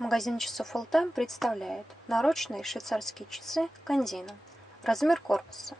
Магазин часов Full представляет наручные швейцарские часы Кандина. Размер корпуса.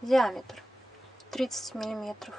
Диаметр 30 мм.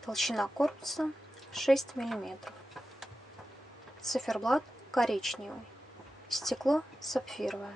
Толщина корпуса 6 мм. Циферблат коричневый. Стекло сапфировое.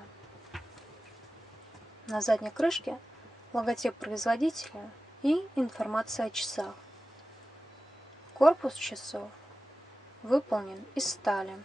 На задней крышке логотип производителя и информация о часах. Корпус часов выполнен из стали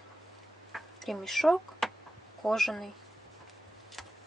ремешок кожаный,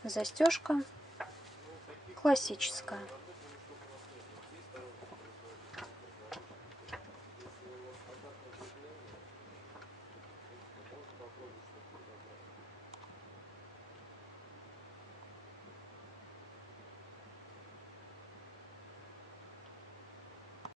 застежка классическая.